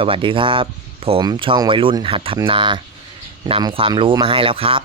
สวัสดีครับ ผมช่องวัยรุ่นหัดทำนานำความรู้มาให้แล้วครับ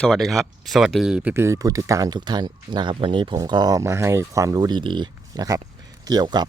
สวัสดีครับ สวัสดีพี่พี่ผู้ติดตามทุกท่านนะครับ วันนี้ผมก็มาให้ความรู้ดีๆนะครับ เกี่ยวกับ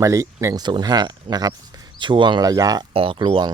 มะลิ 105 นะครับ ช่วงระยะออกรวง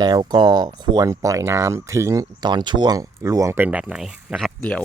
แล้วก็ควรปล่อยน้ำทิ้งตอนช่วงรวงเป็นแบบไหนนะครับ เดี๋ยว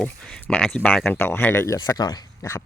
มาอธิบายกันต่อให้ละเอียดสักหน่อยนะครับ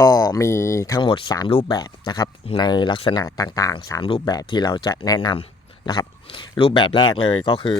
ก็มีทั้งหมด 3 รูปแบบนะครับ ในลักษณะต่างๆ 3 รูปแบบที่เราจะแนะนำนะครับ รูปแบบแรกเลยก็คือ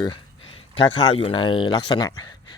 ถ้าข้าวอยู่ในลักษณะ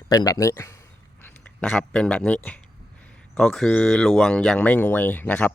เป็นแบบนี้นะครับ เป็นแบบนี้ ก็คือรวงยังไม่งวยนะครับ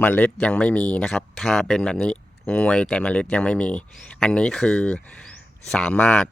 เมล็ดยังไม่มีนะครับ ถ้าเป็นแบบนี้ งวยแต่เมล็ดยังไม่มี อันนี้คือสามารถ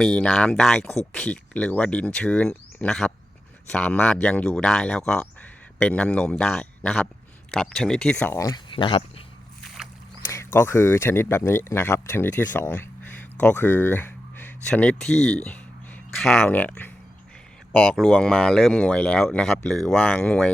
มีน้ำได้คุกคิกหรือว่าดินชื้นนะครับ สามารถยังอยู่ได้แล้วก็เป็นน้ำนมได้นะครับ กับชนิดที่สองนะครับ ก็คือชนิดแบบนี้นะครับ ชนิดที่สองก็คือชนิดที่ข้าวเนี่ยออกรวงมาเริ่มงวยแล้วนะครับ หรือว่างวย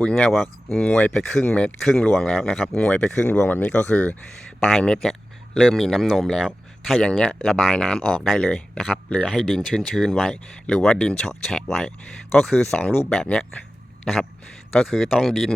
พูดง่ายว่างวยไปครึ่งเม็ดครึ่งรวงแล้วนะครับงวยไปครึ่งรวงแบบนี้ก็คือ ปลายเม็ดเนี่ยเริ่มมีน้ำนมแล้ว ถ้าอย่างเงี้ยระบายน้ำออกได้เลยนะครับเหลือให้ดินชื้นๆไว้ หรือว่าดินเฉาะแฉะไว้ ก็คือ 2 รูปแบบเนี้ยนะครับ ก็คือต้องดิน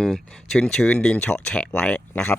ชื้นๆดินเฉาะแฉะไว้นะครับ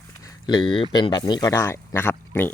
หรือเป็นแบบนี้ก็ได้นะครับ นี่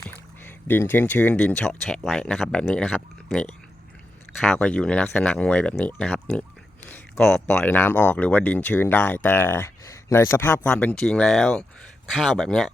ดินชื้นๆดินเฉาะแฉะไว้นะครับ แบบนี้นะครับนี่ข้าวก็อยู่ในลักษณะงวยแบบนี้นะครับนี่ ก็ปล่อยน้ำออกหรือว่าดินชื้นได้ แต่ในสภาพความเป็นจริงแล้ว ข้าวแบบเนี้ย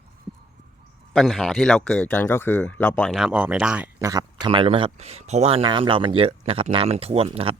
ปัญหาที่เราเกิดกันก็คือ เราปล่อยน้ำออกไม่ได้นะครับทำไมรู้ไหมครับ เพราะว่าน้ำเรามันเยอะนะครับ น้ำมันท่วมนะครับ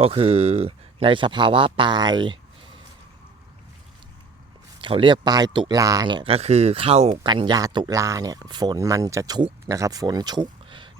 ก็คือในสภาวะปลายเขาเรียกปลายตุลาเนี่ยก็คือเข้ากันยาตุลาเนี่ย ฝนมันจะชุกนะครับ ฝนชุก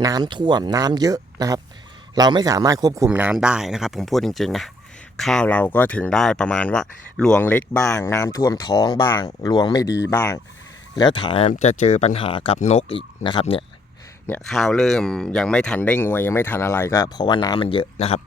น้ำท่วมน้ำเยอะนะครับ เราไม่สามารถควบคุมน้ำได้นะครับ ผมพูดจริงๆนะ ข้าวเราก็ถึงได้ประมาณว่าหลวงเล็กบ้าง น้ำท่วมท้องบ้างหลวงไม่ดีบ้าง แล้วแถมจะเจอปัญหากับนกอีกนะครับเนี่ยเนี่ยข้าวเริ่มยังไม่ทันได้งวยยังไม่ทันอะไรก็ เพราะว่าน้ำมันเยอะนะครับ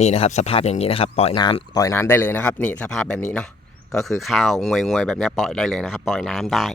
นี่นะครับสภาพอย่างนี้นะครับ ปล่อยน้ำปล่อยน้ำได้เลยนะครับ นี่สภาพแบบนี้เนาะก็คือข้าวงวยงวยๆแบบนี้ปล่อยได้เลยนะครับ ปล่อยน้ำได้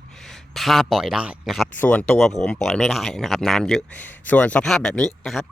ถ้าปล่อยได้นะครับ ส่วนตัวผมปล่อยไม่ได้นะครับ น้ำเยอะ ส่วนสภาพแบบนี้นะครับ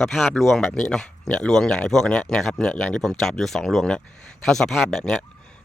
สภาพรวงแบบนี้เนาะเนี่ยรวงใหญ่พวกนี้เนี่ยครับเนี่ยอย่างที่ผมจับอยู่สองรวงเนี่ยถ้าสภาพแบบเนี้ย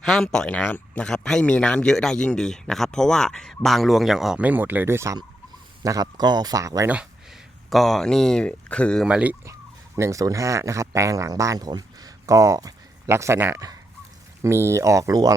ห้ามปล่อยน้ำนะครับ ให้มีน้ำเยอะได้ยิ่งดีนะครับ เพราะว่าบางรวงยังออกไม่หมดเลยด้วยซ้ำนะครับ ก็ฝากไว้เนาะก็นี่คือมะลิ 105 นะครับ แปลงหลังบ้านผม ก็ลักษณะมีออกรวง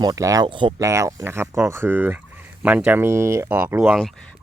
หมดแล้วครบแล้วนะครับ ก็คือมันจะมีออกรวง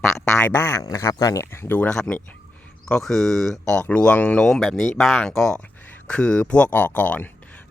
ปะปลายบ้างนะครับ ก็เนี่ยดูนะครับนี่ ก็คือออกรวงโน้มแบบนี้บ้างก็คือพวกออกก่อน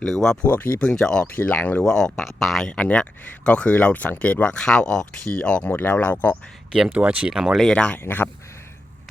หรือว่าพวกที่เพิ่งจะออกทีหลังหรือว่าออกปะปลาย อันเนี้ยก็คือเราสังเกตว่าข้าวออกทีออกหมดแล้วเราก็เตรียมตัวฉีดอะโมเล่ได้นะครับ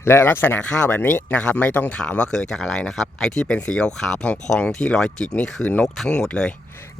และลักษณะข้าวแบบนี้นะครับ ไม่ต้องถามว่าเกิดจากอะไรนะครับ ไอ้ที่เป็นสีขาวๆพองๆที่รอยจิกนี่คือนกทั้งหมดเลย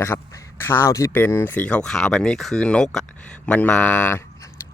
นะครับ ข้าวที่เป็นสีขาวๆแบบนี้คือนกอะมันมา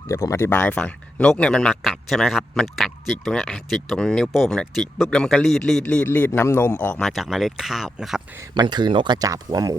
เดี๋ยวผมอธิบายให้ฟัง นกเนี่ยมันมากัดใช่ไหมครับ มันกัดจิกตรงนี้อะจิกตรงนิ้วโป้งเนี่ยจิกปุ๊บแล้วมันก็รีดรีดรีดรีดน้ำนมออกมาจากเมล็ดข้าวนะครับ มันคือนกกระจาบหัวหมู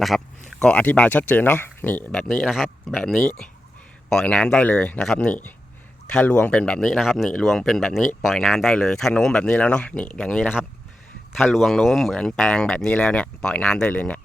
นะครับ ก็อธิบายชัดเจนเนาะนี่แบบนี้นะครับ แบบนี้ปล่อยน้ำได้เลยนะครับ นี่ ถ้ารวงเป็นแบบนี้นะครับ นี่รวงเป็นแบบนี้ปล่อยน้ำได้เลย ถ้าโน้มแบบนี้แล้วเนาะนี่อย่างนี้นะครับ ถ้ารวงโน้มเหมือนแปลงแบบนี้แล้วเนี่ยปล่อยน้ำได้เลยเนี่ย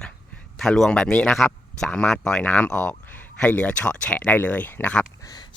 ถ้ารวงแบบนี้นะครับ สามารถปล่อยน้ำออกให้เหลือเฉาะแฉะได้เลยนะครับ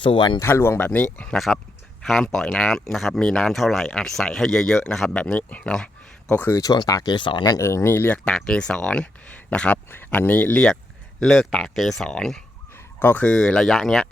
ส่วนถ้ารวงแบบนี้นะครับ ห้ามปล่อยน้ำนะครับ มีน้ำเท่าไหร่อัดใส่ให้เยอะๆนะครับ แบบนี้เนาะก็คือช่วงตากเกสรนั่นเองนี่เรียกตากเกสรนะครับ อันนี้เรียกเลิกตากเกสรก็คือระยะเนี้ย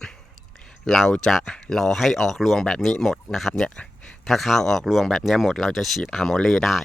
เราจะรอให้ออกรวงแบบนี้หมดนะครับเนี่ยถ้าข้าวออกรวงแบบนี้หมดเราจะฉีดอะโมเลได้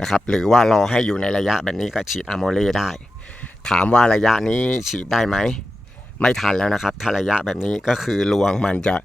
นะครับหรือว่ารอให้อยู่ในระยะแบบนี้ก็ฉีดอะโมเลได้ ถามว่าระยะนี้ฉีดได้ไหม ไม่ทันแล้วนะครับถ้าระยะแบบนี้ก็คือรวงมันจะ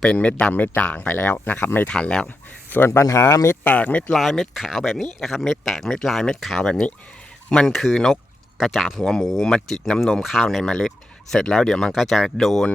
เป็นเม็ดดำเม็ดด่างไปแล้วนะครับ ไม่ทันแล้ว ส่วนปัญหาเม็ดแตกเม็ดลายเม็ดขาวแบบนี้นะครับ เม็ดแตกเม็ดลายเม็ดขาวแบบนี้ มันคือนกกระจาบหัวหมูมาจิกน้ำนมข้าวในเมล็ด เสร็จแล้วเดี๋ยวมันก็จะโดน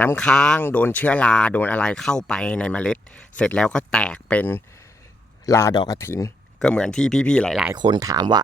น้ำค้างโดนเชื้อราโดนอะไรเข้าไปในเมล็ด เสร็จแล้วก็แตกเป็นลาดอกกระถิน ก็เหมือนที่พี่ๆหลาย ๆ คนถามว่า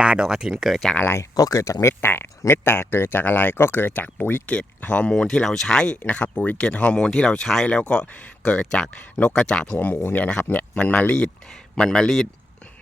ลาดอกกระถินเกิดจากอะไร ก็เกิดจากเม็ดแตก เม็ดแตกเกิดจากอะไร ก็เกิดจากปุ๋ยเกล็ดฮอร์โมนที่เราใช้นะครับ ปุ๋ยเกล็ดฮอร์โมนที่เราใช้แล้วก็เกิดจากนกกระจาบหัวหมูเนี่ยนะครับเนี่ยมันมารีดมันมารีด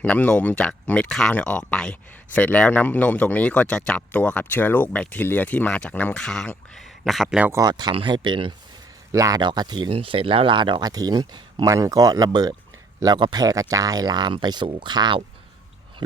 น้ำนมจากเม็ดข้าวเนี่ยออกไป เสร็จแล้วน้ำนมตรงนี้ก็จะจับตัวกับเชื้อโรคแบคทีเรียที่มาจากน้ำค้างนะครับ แล้วก็ทำให้เป็นลาดอกกระถิน เสร็จแล้วลาดอกกระถิน มันก็ระเบิด แล้วก็แพร่กระจายลามไปสู่ข้าว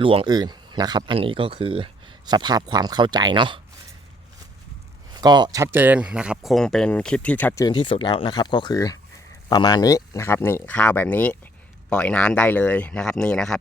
รวงอื่น นะครับ อันนี้ก็คือสภาพความเข้าใจเนาะก็ชัดเจนนะครับ คงเป็นคลิปที่ชัดเจนที่สุดแล้วนะครับ ก็คือประมาณนี้นะครับ นี่ข้าวแบบนี้ปล่อยน้ำได้เลยนะครับนี่นะครับ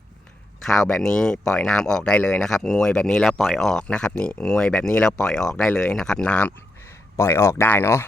ข้าวแบบนี้ปล่อยน้ำออกได้เลยนะครับงวยแบบนี้แล้วปล่อยออกนะครับ นี่งวยแบบนี้แล้วปล่อยออกได้เลยนะครับ น้ำปล่อยออกได้เนาะ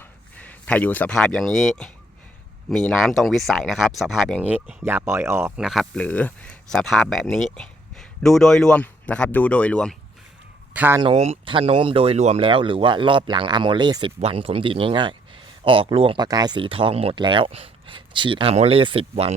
ถ้าอยู่สภาพอย่างนี้ มีน้ำตรงวิสัยนะครับ สภาพอย่างนี้อย่าปล่อยออกนะครับ หรือสภาพแบบนี้ ดูโดยรวมนะครับ ดูโดยรวมถ้าโน้มถ้าโน้มโดยรวมแล้ว หรือว่ารอบหลังอะโมเล่สิบวัน ผมดีดง่าย ๆ ออกรวงประกายสีทองหมดแล้ว ฉีดอะโมเล่สิบวัน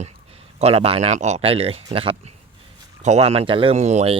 ก็ระบายน้ำออกได้เลยนะครับ เพราะว่ามันจะเริ่มงวย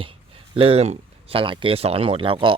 เริ่มสลายเกสรหมดแล้วก็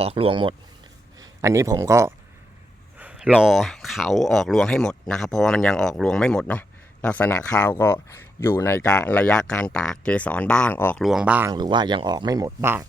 ออกรวงหมด อันนี้ผมก็รอเขาออกรวงให้หมดนะครับ เพราะว่ามันยังออกรวงไม่หมดเนาะ ลักษณะข้าวก็อยู่ในการระยะการตากเกสรบ้างออกรวงบ้าง หรือว่ายังออกไม่หมดบ้าง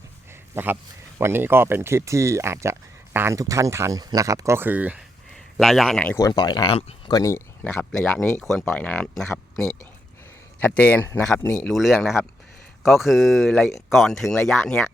นะครับ วันนี้ก็เป็นคลิปที่อาจจะตามทุกท่านทันนะครับ ก็คือระยะไหนควรปล่อยน้ำก็นี่นะครับ ระยะนี้ควรปล่อยน้ำนะครับ นี่ชัดเจนนะครับ นี่รู้เรื่องนะครับ ก็คือก่อนถึงระยะเนี้ย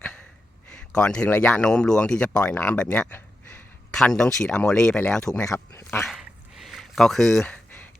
ก่อนถึงระยะโน้มรวงที่จะปล่อยน้ำแบบเนี้ยท่านต้องฉีดอะโมเล่ไปแล้วถูกไหมครับอะก็คือ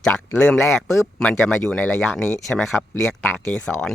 จากเริ่มแรกปุ๊บมันจะมาอยู่ในระยะนี้ใช่ไหมครับ เรียกตาเกสร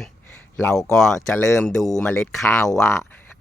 เราก็จะเริ่มดูเมล็ดข้าวว่า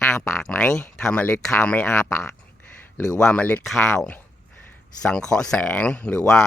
อ้าปากไหมถ้าเมล็ดข้าวไม่อ้าปาก หรือว่าเมล็ดข้าว สังเคราะห์แสงหรือว่า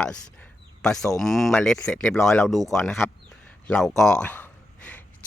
ผสมเมล็ดเสร็จเรียบร้อยเราดูก่อนนะครับ เราก็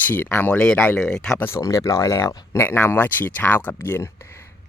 ฉีดอะโมเล่ได้เลย ถ้าผสมเรียบร้อยแล้ว แนะนำว่าฉีดเช้ากับเย็น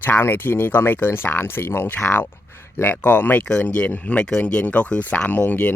เช้าในที่นี้ก็ไม่เกิน3ามสี่โมงเช้า และก็ไม่เกินเย็น ไม่เกินเย็นก็คือ3ามโมงเย็น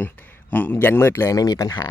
ยันมืดเลยไม่มีปัญหา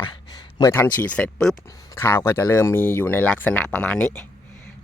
เมื่อท่านฉีดเสร็จปุ๊บข้าวก็จะเริ่มมีอยู่ในลักษณะประมาณนี้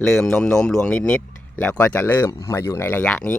เริ่มโน้มโน้มๆรวงนิดๆแล้วก็จะเริ่มมาอยู่ในระยะนี้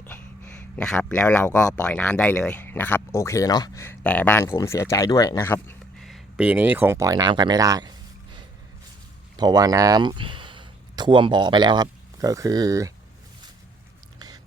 นะครับ แล้วเราก็ปล่อยน้ำได้เลยนะครับ โอเคเนาะแต่บ้านผมเสียใจด้วยนะครับ ปีนี้คงปล่อยน้ำกันไม่ได้ เพราะว่าน้ำท่วมบ่อไปแล้วครับ ก็คือ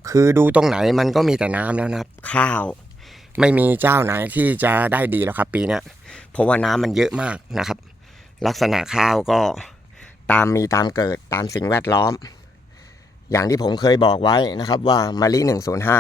คือดูตรงไหนมันก็มีแต่น้ำแล้วนะครับ ข้าว ไม่มีเจ้าไหนที่จะได้ดีแล้วครับปีเนี้ยเพราะว่าน้ำมันเยอะมากนะครับ ลักษณะข้าวก็ตามมีตามเกิดตามสิ่งแวดล้อม อย่างที่ผมเคยบอกไว้นะครับว่ามะลิหนึ่งศูนย์ห้า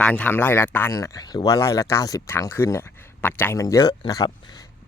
การทำไร่ละตัน หรือว่าไร่ละ 90 ถังขึ้นเนี่ยปัจจัยมันเยอะนะครับ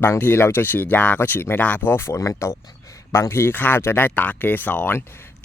บางทีเราจะฉีดยาก็ฉีดไม่ได้ เพราะฝนมันตก บางทีข้าวจะได้ตากเกสร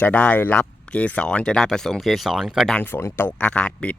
จะได้รับเกสรจะได้ผสมเกสรก็ดันฝนตกอากาศปิด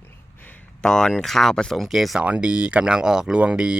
ตอนข้าวผสมเกสรดีกำลังออกรวงดี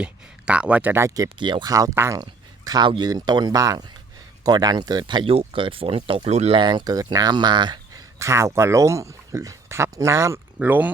กะว่าจะได้เก็บเกี่ยวข้าวตั้ง ข้าวยืนต้นบ้าง ก็ดันเกิดพายุเกิดฝนตกรุนแรงเกิดน้ำมา ข้าวก็ล้ม ทับน้ำล้ม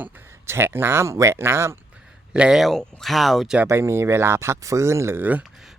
แฉะน้ำแหวะน้ำแล้วข้าวจะไปมีเวลาพักฟื้นหรือ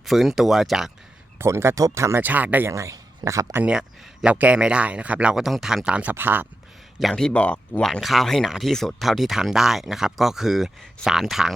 ฟื้นตัวจากผลกระทบธรรมชาติได้ยังไงนะครับ อันเนี้ยเราแก้ไม่ได้นะครับ เราก็ต้องทำตามสภาพ อย่างที่บอกหวานข้าวให้หนาที่สุดเท่าที่ทำได้นะครับ ก็คือ 3 ถัง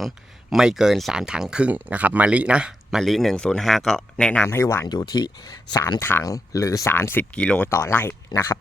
ไม่เกิน 3 ถังครึ่งนะครับมะลินะมะลิ105 ก็แนะนำให้หวานอยู่ที่ 3 ถังหรือ 30 กิโลต่อไร่นะครับ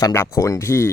สำหรับคนที่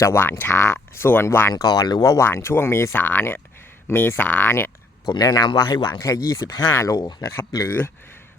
จะหวานช้าส่วนหวานก่อนหรือว่าหวานช่วงเมษาเนี่ยเมษาเนี่ยผมแนะนำว่าให้หวานแค่ 25 โลนะครับ หรือ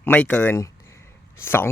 ไม่เกิน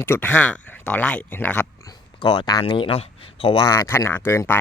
2.5 ต่อไร่นะครับ ก็ตามนี้เนาะเพราะว่าถ้าหนาเกินไป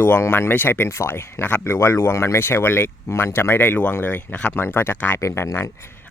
รวงมันไม่ใช่เป็นฝอยนะครับ หรือว่ารวงมันไม่ใช่ว่าเล็ก มันจะไม่ได้รวงเลยนะครับ มันก็จะกลายเป็นแบบนั้น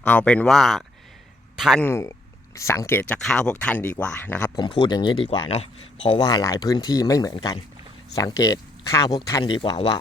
เอาเป็นว่าท่านสังเกตจากข้าวพวกท่านดีกว่านะครับ ผมพูดอย่างนี้ดีกว่าเนาะเพราะว่าหลายพื้นที่ไม่เหมือนกัน สังเกตข้าวพวกท่านดีกว่าว่า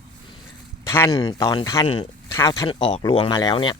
ท่านตอนท่านข้าวท่านออกรวงมาแล้วเนี่ย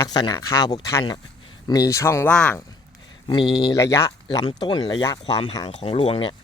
ลักษณะข้าวพวกท่านมีช่องว่าง มีระยะลำต้นระยะความห่างของรวงเนี่ย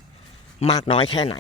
มากน้อยแค่ไหน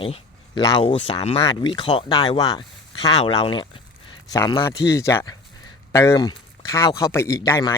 เราสามารถวิเคราะห์ได้ว่าข้าวเราเนี่ยสามารถที่จะเติมข้าวเข้าไปอีกได้ไหม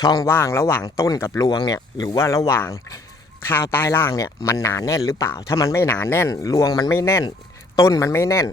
ช่องว่างระหว่างต้นกับรวงเนี่ยหรือว่าระหว่างข้าวใต้ล่างเนี่ยมันหนาแน่นหรือเปล่า ถ้ามันไม่หนาแน่น รวงมันไม่แน่น ต้นมันไม่แน่น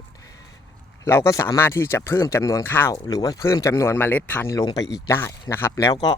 เราก็สามารถที่จะเพิ่มจำนวนข้าว หรือว่าเพิ่มจำนวนเมล็ดพันธุ์ลงไปอีกได้นะครับ แล้วก็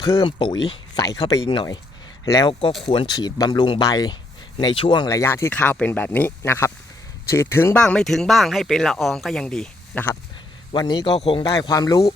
เพิ่มปุ๋ยใส่เข้าไปอีกหน่อย แล้วก็ควรฉีดบำรุงใบในช่วงระยะที่ข้าวเป็นแบบนี้นะครับ ฉีดถึงบ้างไม่ถึงบ้างให้เป็นละอองก็ยังดีนะครับ วันนี้ก็คงได้ความรู้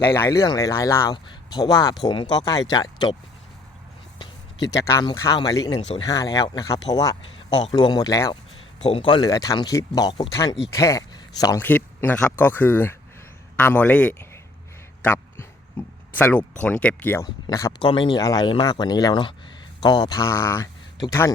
หลาย ๆ เรื่องหลายๆราว เพราะว่าผมก็ใกล้จะจบกิจกรรมข้าวมาลิ 105 แล้วนะครับ เพราะว่าออกรวงหมดแล้ว ผมก็เหลือทำคลิปบอกพวกท่านอีกแค่ 2 คลิปนะครับ ก็คืออาร์โมเล่ สรุปผลเก็บเกี่ยวนะครับ ก็ไม่มีอะไรมากกว่านี้แล้วเนาะก็พาทุกท่าน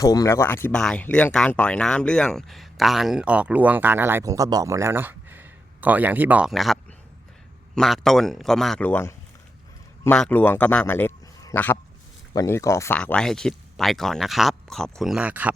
ชมแล้วก็อธิบายเรื่องการปล่อยน้ำเรื่องการออกรวงการอะไรผมก็บอกหมดแล้วเนาะก็อย่างที่บอกนะครับ มากต้นก็มากรวง มากรวงก็มากเมล็ดนะครับ วันนี้ก็ฝากไว้ให้คิดไปก่อนนะครับ ขอบคุณมากครับ